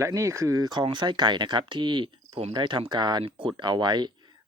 และนี่คือคลองไส้ไก่นะครับที่ผมได้ทำการขุดเอาไว้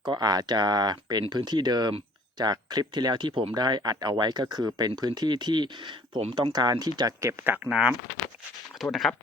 ก็อาจจะเป็นพื้นที่เดิม จากคลิปที่แล้วที่ผมได้อัดเอาไว้ก็คือเป็นพื้นที่ที่ผมต้องการที่จะเก็บกักน้ำขอโทษนะครับ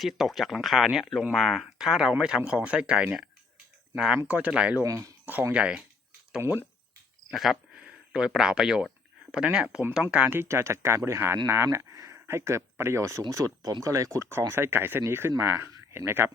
ที่ตกจากหลังคาเนี่ยลงมา ถ้าเราไม่ทำคลองไส้ไก่เนี่ย น้ำก็จะไหลลงคลองใหญ่ตรงนู้นนะครับ โดยเปล่าประโยชน์ เพราะฉะนั้นเนี่ยผมต้องการที่จะจัดการบริหารน้ำเนี่ย ให้เกิดประโยชน์สูงสุด ผมก็เลยขุดคลองไส้ไก่เส้นนี้ขึ้นมาเห็นไหมครับ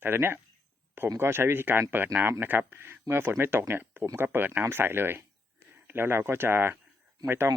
แต่ตอนเนี้ยผมก็ใช้วิธีการเปิดน้ำนะครับ เมื่อฝนไม่ตกเนี่ย ผมก็เปิดน้ำใส่เลย แล้วเราก็จะไม่ต้อง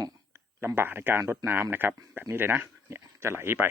ลำบากในการรดน้ำนะครับ แบบนี้เลยนะเนี่ยจะไหลไป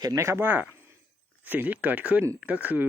เห็นไหมครับว่าสิ่งที่เกิดขึ้นก็คือ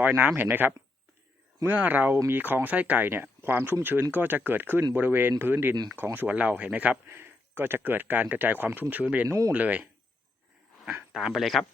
รอยน้ำเห็นไหมครับ เมื่อเรามีคลองไส้ไก่เนี่ยความชุ่มชื้นก็จะเกิดขึ้นบริเวณพื้นดินของสวนเราเห็นไหมครับ ก็จะเกิดการกระจายความชุ่มชื้นไปนู่นเลยตามไปเลยครับ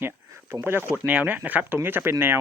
เนี่ยผมก็จะขุดแนวเนี้ยนะครับ ตรงนี้จะเป็นแนว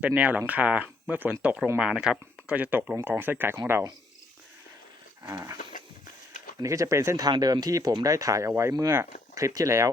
เป็นแนวหลังคาเมื่อฝนตกลงมานะครับ ก็จะตกลงกองไส้ไก่ของเราอ่าอันนี้ก็จะเป็นเส้นทางเดิมที่ผมได้ถ่ายเอาไว้เมื่อคลิปที่แล้ว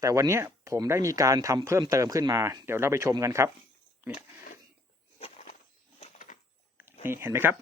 แต่วันนี้ผมได้มีการทำเพิ่มเติมขึ้นมา เดี๋ยวเราไปชมกันครับ เนี่ย นี่เห็นไหมครับ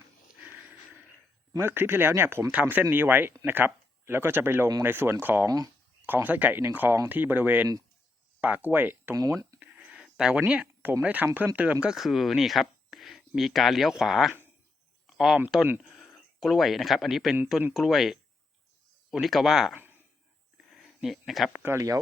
เมื่อคลิปที่แล้วเนี่ยผมทำเส้นนี้ไว้นะครับ แล้วก็จะไปลงในส่วนของคลองไส้ไก่หนึ่งคลองที่บริเวณป่ากล้วยตรงนู้น แต่วันนี้ผมได้ทำเพิ่มเติมก็คือนี่ครับ มีการเลี้ยวขวาอ้อมต้นกล้วยนะครับ อันนี้เป็นต้นกล้วยโอนิกาวานี่นะครับก็เลี้ยว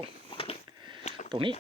ตรงนี้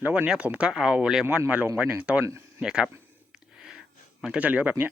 แล้ววันนี้ผมก็เอาเลมอนมาลงไว้หนึ่งต้นเนี่ยครับ มันก็จะเลี้ยวแบบเนี้ย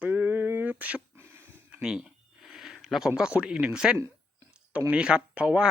ปึ๊บชุบ นี่ แล้วผมก็ขุดอีกหนึ่งเส้นตรงนี้ครับ เพราะว่า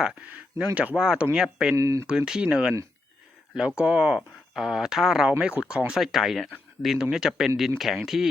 เนื่องจากว่าตรงนี้เป็นพื้นที่เนิน แล้วก็ถ้าเราไม่ขุดคลองไส้ไก่เนี่ย ดินตรงนี้จะเป็นดินแข็งที่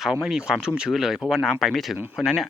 เขาไม่มีความชุ่มชื้นเลย เพราะว่าน้ำไปไม่ถึง เพราะนั้นเนี่ย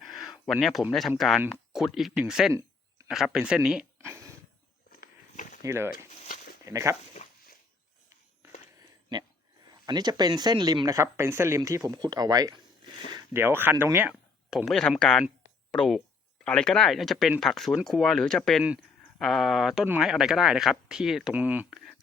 วันนี้ผมได้ทำการขุดอีกหนึ่งเส้นนะครับ เป็นเส้นนี้ นี่เลย เห็นไหมครับเนี่ยอันนี้จะเป็นเส้นริมนะครับ เป็นเส้นริมที่ผมขุดเอาไว้ เดี๋ยวคันตรงเนี้ย ผมก็จะทำการปลูกอะไรก็ได้น่าจะเป็นผักสวนครัว หรือจะเป็นต้นไม้อะไรก็ได้นะครับ ที่ตรง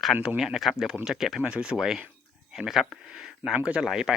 คันตรงนี้นะครับ เดี๋ยวผมจะเก็บให้มันสวยๆ เห็นไหมครับ น้ำก็จะไหลไป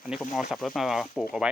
อันนี้ผมเอาสับรถมาปลูกเอาไว้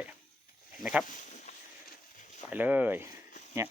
เห็นไหมครับ ไปเลย เนี่ย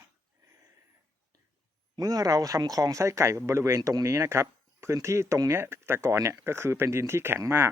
เมื่อเราทำคลองไส้ไก่บริเวณตรงนี้นะครับ พื้นที่ตรงเนี้ยแต่ก่อนเนี่ยก็คือเป็นดินที่แข็งมาก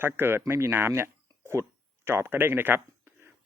ถ้าเกิดไม่มีน้ำเนี่ย จอบกระเด้งนะครับ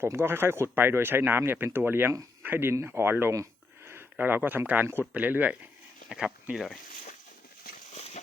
ผมก็ค่อยๆ ขุดไปโดยใช้น้ำเนี่ยเป็นตัวเลี้ยงให้ดินอ่อนลง แล้วเราก็ทำการขุดไปเรื่อยๆนะครับ นี่เลย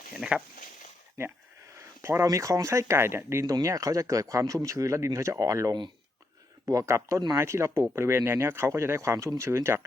เห็นนะครับเนี่ยพอเรามีคลองไส้ไก่เนี่ยดินตรงเนี้ยเขาจะเกิดความชุ่มชื้นและดินเขาจะอ่อนลง บวกกับต้นไม้ที่เราปลูกบริเวณแนวเนี้ยเขาก็จะได้ความชุ่มชื้นจาก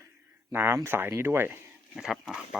น้ำสายนี้ด้วยนะครับอะไป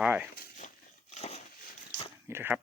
นี่เลยครับ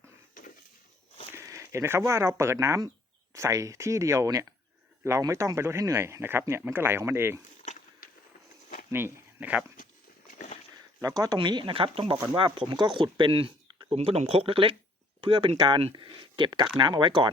เห็นไหมครับว่าเราเปิดน้ำใส่ที่เดียวเนี่ย เราไม่ต้องไปลดให้เหนื่อยนะครับเนี่ยมันก็ไหลของมันเองนี่นะครับ แล้วก็ตรงนี้นะครับต้องบอกก่อนว่าผมก็ขุดเป็นหลุมขนมครกเล็ก ๆ เพื่อเป็นการเก็บกักน้ำเอาไว้ก่อน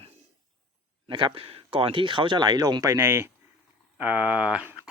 นะครับ ก่อนที่เขาจะไหลลงไปใน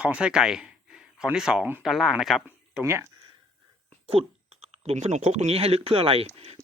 คลองไส้ไก่คลองที่สองด้านล่างนะครับ ตรงเนี้ยขุดหลุมขนมครกตรงนี้ให้ลึกเพื่ออะไร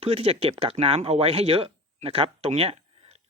เพื่อที่จะเก็บกักน้ำเอาไว้ให้เยอะนะครับ ตรงเนี้ย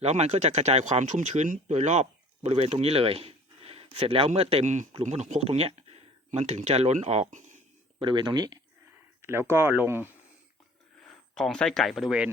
แล้วมันก็จะกระจายความชุ่มชื้นโดยรอบ บริเวณตรงนี้เลย เสร็จแล้วเมื่อเต็มหลุมขนมคกตรงเนี้ย มันถึงจะล้นออกบริเวณตรงนี้ แล้วก็ลงคลองไส้ไก่บริเวณ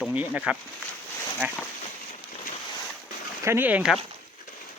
ตรงนี้นะครับนไหมแค่นี้เองครับ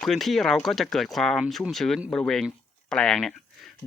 พื้นที่เราก็จะเกิดความชุ่มชื้นบริเวณแปลงเนี่ย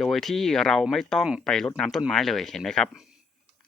โดยที่เราไม่ต้องไปรดน้ำต้นไม้เลยเห็นไหมครับ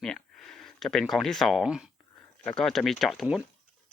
เนี่ยจะเป็นคลองที่สองแล้วก็จะมีเจาะตรงนู้น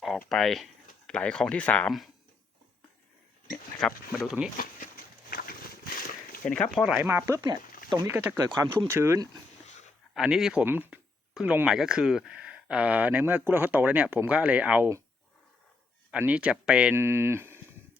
ออกไปไหลคลองที่สาม เนี่ยนะครับมาดูตรงนี้ เห็นไหมครับพอไหลมาปุ๊บเนี่ยตรงนี้ก็จะเกิดความชุ่มชื้น อันนี้ที่ผมเพิ่งลงใหม่ก็คืออในเมื่อกล้วยเขาโตแล้วเนี่ย ผมก็เลยเอา อันนี้จะเป็น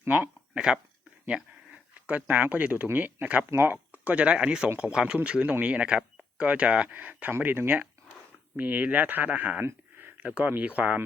เงาะนะครับเนี่ยก็น้ำก็จะดูดตรงนี้นะครับ เงาะก็จะได้อานิสงส์ของความชุ่มชื้นตรงนี้นะครับ ก็จะทำให้ดินตรงเนี้ยมีแร่ธาตุอาหาร แล้วก็มีความ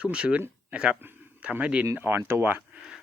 ชุ่มชื้นนะครับทำให้ดินอ่อนตัว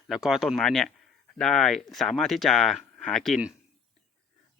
แล้วก็ต้นไม้เนี่ยได้สามารถที่จะหากิน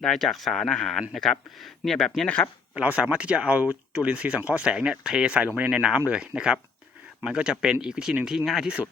ได้จากสารอาหารนะครับเนี่ยแบบนี้นะครับ เราสามารถที่จะเอาจุลินทรีย์สังเคราะห์แสงเนี่ยเทใส่ลงไปในน้ำเลยนะครับ มันก็จะเป็นอีกวิธีหนึ่งที่ง่ายที่สุด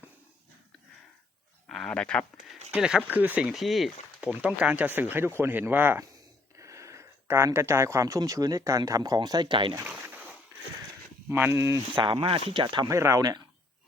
อ่าได้ครับนี่แหละครับคือสิ่งที่ผมต้องการจะสื่อให้ทุกคนเห็นว่า การกระจายความชุ่มชื้นในการทำของไส้ไก่เนี่ยมันสามารถที่จะทำให้เราเนี่ย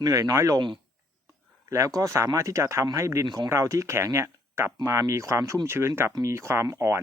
เหนื่อยน้อยลง แล้วก็สามารถที่จะทำให้ดินของเราที่แข็งเนี่ยกลับมามีความชุ่มชื้นกับมีความอ่อน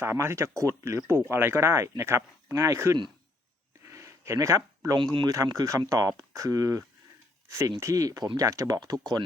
สามารถที่จะขุดหรือปลูกอะไรก็ได้นะครับ ง่ายขึ้น เห็นไหมครับ ลงมือทำคือคำตอบคือสิ่งที่ผมอยากจะบอกทุกคน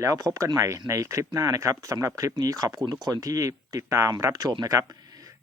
แล้วพบกันใหม่ในคลิปหน้านะครับสำหรับคลิปนี้ขอบคุณทุกคนที่ติดตามรับชมนะครับ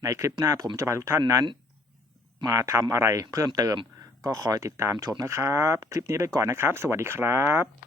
ในคลิปหน้าผมจะพาทุกท่านนั้น มาทำอะไรเพิ่มเติม ก็คอยติดตามชมนะครับ คลิปนี้ไปก่อนนะครับ สวัสดีครับ